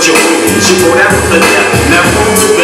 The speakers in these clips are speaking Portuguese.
joy. She go down to the left, now on to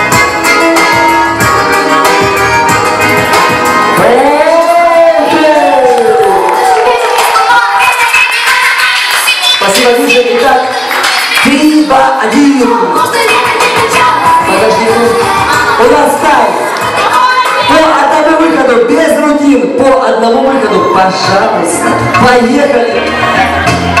Estamos marcando Baixadas, Bahia, galera.